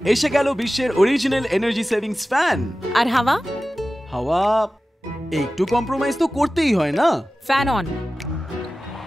এসে গেল বিশ্বের অরিজিনাল এনার্জি সেভিংস ফ্যান আর হাওয়া? হাওয়া একটু কম্প্রোমাইজ তো করতেই হয় না? ফ্যান অন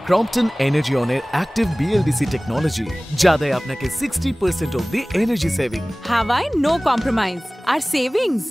ক্রম্পটন এনার্জি অনের অ্যাক্টিভ বিএলডিসি টেকনোলজি যা দেয় আপনাকে sixty percent the energy saving হাওয়ায় নো কম্প্রোমাইজ আর সেভিংস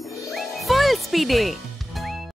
ফুল স্পিডে